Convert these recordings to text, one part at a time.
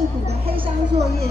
政府的黑箱作业，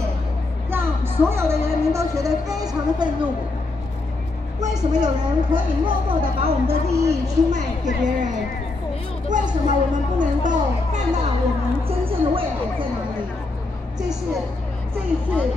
让所有的人民都觉得非常的愤怒。为什么有人可以默默的把我们的利益出卖给别人？为什么我们不能够看到我们真正的未来在哪里？这是这一次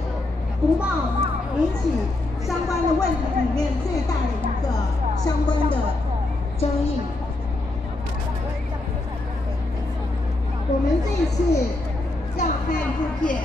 不贸引起相关的问题里面最大的一个相关的争议。我们这一次片，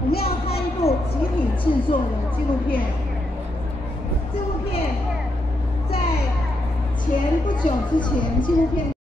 我们要拍一部集体制作的纪录片。纪录片在前不久之前，纪录片。